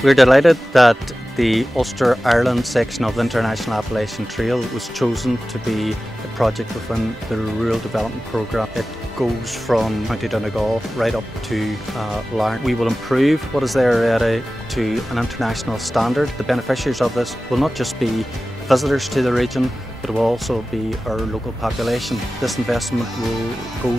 We're delighted that the Ulster Ireland section of the International Appalachian Trail was chosen to be a project within the Rural Development Programme. It goes from County Donegal right up to uh, Larne. We will improve what is there already to an international standard. The beneficiaries of this will not just be visitors to the region, but it will also be our local population. This investment will go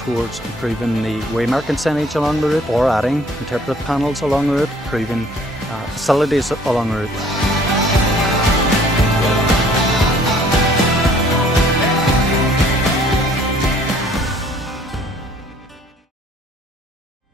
towards improving the waymarking signage along the route or adding interpretive panels along the route, improving uh, facilities along route.